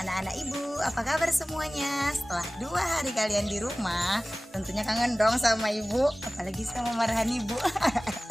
Anak-anak ibu, apa kabar semuanya? Setelah dua hari kalian di rumah Tentunya kangen dong sama ibu Apalagi sama marahan ibu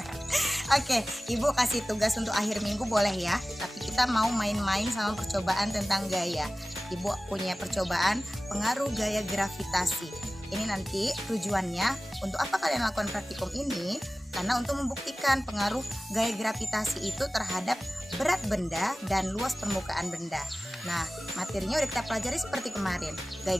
Oke, ibu kasih tugas untuk akhir minggu boleh ya Tapi kita mau main-main sama percobaan tentang gaya. Ibu punya percobaan pengaruh gaya gravitasi. Ini nanti tujuannya untuk apa kalian lakukan praktikum ini karena untuk membuktikan pengaruh gaya gravitasi itu terhadap berat benda dan luas permukaan benda. Nah, materinya udah kita pelajari seperti kemarin. Gaya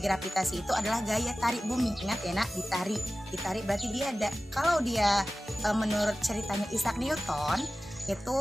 gravitasi itu adalah gaya tarik bumi. Ingat ya nak, ditarik. Ditarik berarti dia ada. Kalau dia e, menurut ceritanya Isaac Newton itu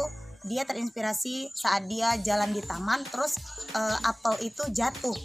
dia terinspirasi saat dia jalan di taman terus e, apel itu jatuh.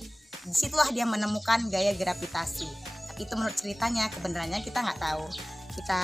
Di situlah dia menemukan gaya gravitasi. Itu menurut ceritanya, kebenarannya kita nggak tahu. Kita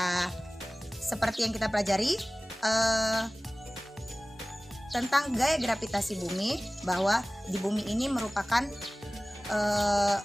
seperti yang kita pelajari uh, tentang gaya gravitasi bumi bahwa di bumi ini merupakan uh,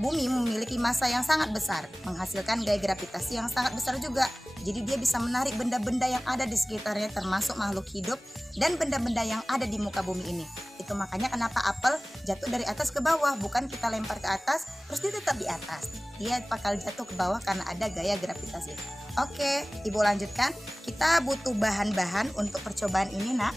bumi memiliki massa yang sangat besar menghasilkan gaya gravitasi yang sangat besar juga jadi dia bisa menarik benda-benda yang ada di sekitarnya termasuk makhluk hidup dan benda-benda yang ada di muka bumi ini. Itu makanya kenapa apel jatuh dari atas ke bawah, bukan kita lempar ke atas terus dia tetap di atas. Dia bakal jatuh ke bawah karena ada gaya gravitasi. Oke, Ibu lanjutkan. Kita butuh bahan-bahan untuk percobaan ini, Nak.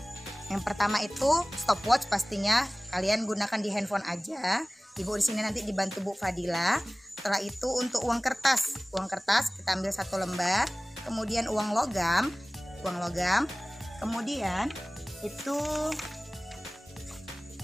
Yang pertama itu stopwatch pastinya kalian gunakan di handphone aja. Ibu di sini nanti dibantu Bu Fadila. Setelah itu untuk uang kertas, uang kertas kita ambil satu lembar kemudian uang logam, uang logam, kemudian itu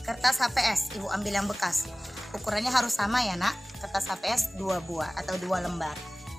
kertas HPS, ibu ambil yang bekas. Ukurannya harus sama ya nak, kertas HPS dua buah atau dua lembar.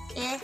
Oke,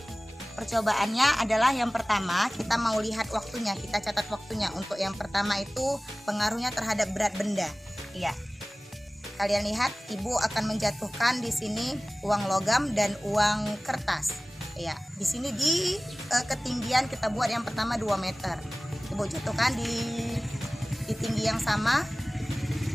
percobaannya adalah yang pertama kita mau lihat waktunya, kita catat waktunya. Untuk yang pertama itu pengaruhnya terhadap berat benda. Iya. Kalian lihat, ibu akan menjatuhkan di sini uang logam dan uang kertas ya di sini di uh, ketinggian kita buat yang pertama 2 meter. Ibu jatuhkan di di tinggi yang sama.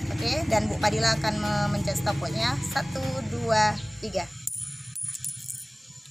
Oke okay, dan Bu Padila akan memencet stopwatchnya. Satu dua tiga.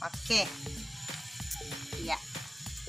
Oke. Ya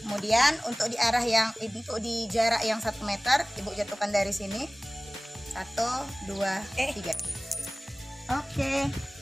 kemudian untuk di arah yang untuk di jarak yang satu meter ibu jatuhkan dari sini. Satu dua eh. tiga. Oke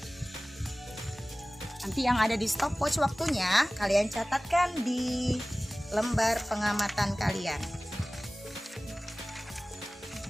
Nanti yang ada di stopwatch waktunya kalian catatkan di lembar pengamatan kalian.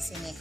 Sini.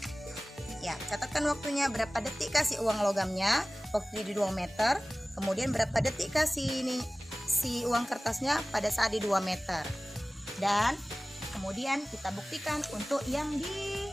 Ya, catatkan waktunya berapa detik kasih uang logamnya, waktu di 2 meter, kemudian berapa detik kasih ini si uang kertasnya pada saat di 2 meter. Dan kemudian kita buktikan untuk yang di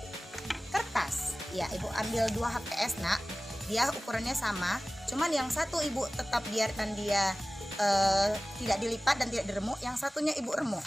kertas. Ya, Ibu ambil 2 HPS, Nak. Dia ukurannya sama, cuman yang satu ibu tetap biarkan dia uh, tidak dilipat dan tidak diremuk yang satunya ibu remuk.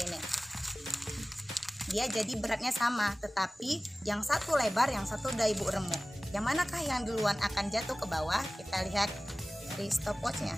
Ini. Dia jadi beratnya sama tetapi yang satu lebar yang satu udah ibu remuk. Yang manakah yang duluan akan jatuh ke bawah? Kita lihat di stopwatchnya.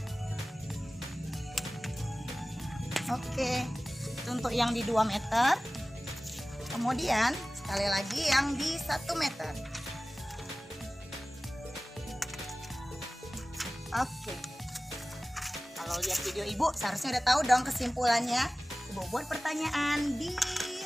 Oke untuk yang di 2 meter kemudian sekali lagi yang di 1 meter Oke. Kalau lihat video ibu, seharusnya udah tahu dong kesimpulannya. Ibu buat pertanyaan di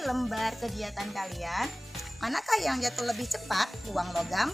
lembar kegiatan kalian. Manakah yang jatuh lebih cepat, uang logam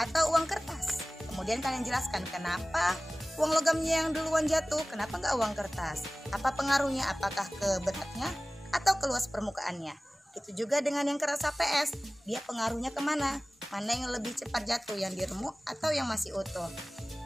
atau uang kertas? Kemudian kalian jelaskan kenapa uang logamnya yang duluan jatuh, kenapa nggak uang kertas? Apa pengaruhnya? Apakah ke beratnya atau ke luas permukaannya? Itu juga dengan yang keras HPS, dia pengaruhnya ke mana? Mana yang lebih cepat jatuh, yang diremuk atau yang masih utuh?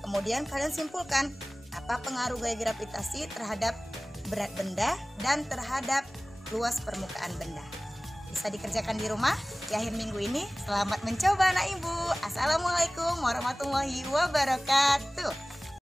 Kemudian kalian simpulkan apa pengaruh gaya gravitasi terhadap berat benda dan terhadap luas permukaan benda. Bisa dikerjakan di rumah di akhir minggu ini. Selamat mencoba anak ibu. Assalamualaikum warahmatullahi wabarakatuh.